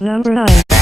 Number 9.